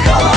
do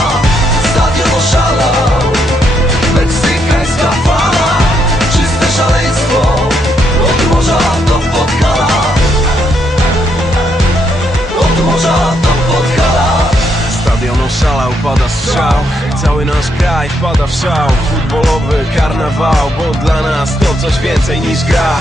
coś więcej niż gra.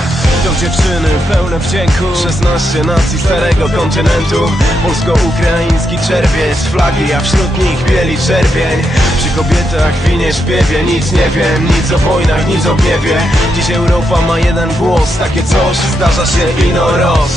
To dziewczyny pełne wdzięku. 16 nacji starego kontynentu. Polsko-ukraiński czerwiec Flagi, a wśród nich bieli czerwień. Przy kobietach winie śpiewie Nic nie wiem, nic o wojnach, nic o gniewie. Dziś Europa ma jeden głos Takie coś zdarza się ino roz.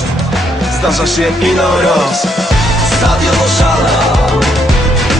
Zdarza się ino roz. Stadion oszalał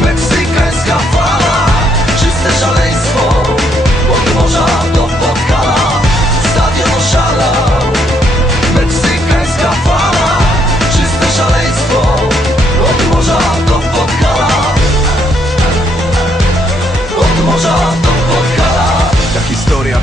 Meksykańska fala Czyste szaleństwo Od morza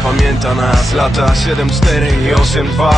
pamięta nas Lata 7-4 i 8-2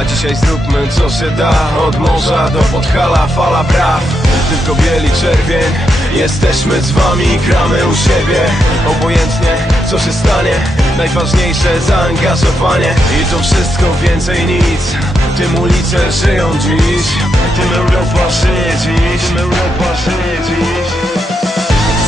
A dzisiaj zróbmy co się da Od morza do Podhala fala braw. Tylko bieli czerwień Jesteśmy z wami, gramy u siebie. Obojętnie co się stanie Najważniejsze zaangażowanie. I to wszystko więcej nic. Tym ulice żyją dziś Tym Europa żyje dziś Tym Europa żyje dziś.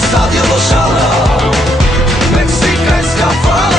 Stadion oszalał Meksykańska fala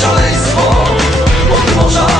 szaleństwo Od morza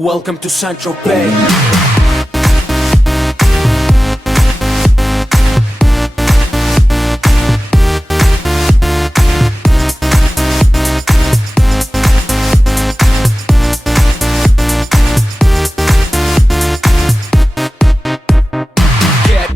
Welcome to. Get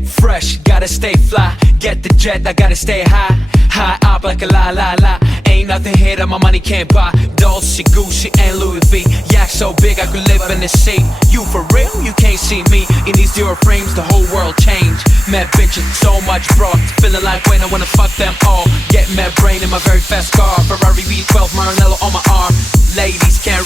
fresh, gotta stay fly. Get the jet, I gotta stay high. High up like a la la la. Ain't nothing here that my money can't buy. Dolce, Gucci, and Louis V. Yak so big I could live in the sea. You for real? You can't see me in these zero frames. The whole world changed. Mad bitches, so much broad. Feeling like when I wanna fuck them all. Get mad brain in my very fast car. Ferrari V12, Maranello on my arm. Ladies can't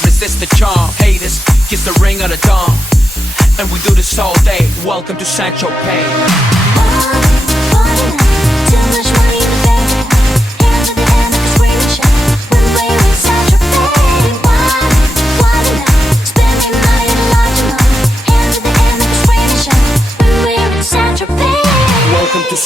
resist the charm. Haters, kiss the ring of the dawn. And we do this all day. Welcome to Sancho Pay.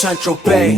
Central oh, Bay.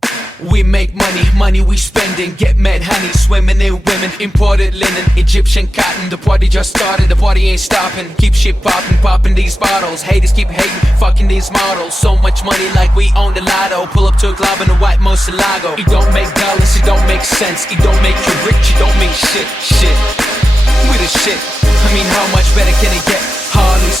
We make money, money we spending. Get mad honey, swimming in women. Imported linen, Egyptian cotton. The party just started, the party ain't stopping. Keep shit popping, popping these bottles. Haters keep hating, fucking these models. So much money like we own the lotto. Pull up to a club in a white Moselago. It don't make dollars, it don't make sense. It don't make you rich, it don't mean shit, shit. We the shit. I mean, how much better can it get? Harleys,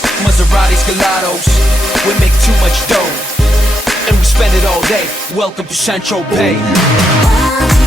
Maseratis, Gelatos. We make too much dough and we spend it all day. Welcome to Central Bay.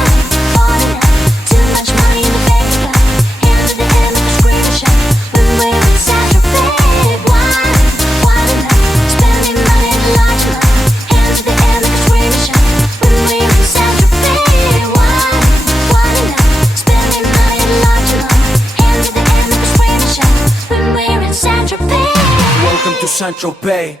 Central Bay.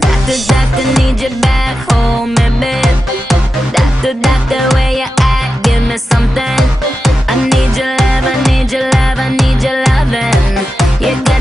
Doctor, doctor, need you back home, baby. Doctor, doctor, where you at? Give me something. I need your love, I need your love, I need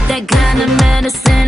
that kind of medicine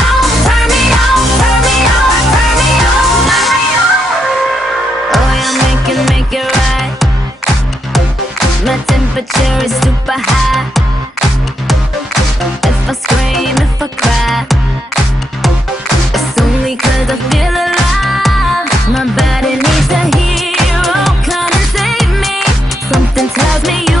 me you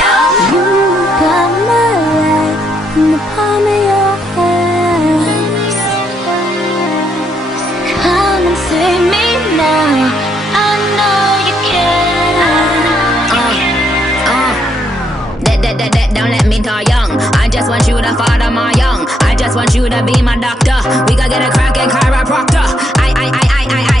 young. I just want you to father my young. I just want you to be my doctor. We gotta get a crack and chiropractor. I, I, I, I, I, I.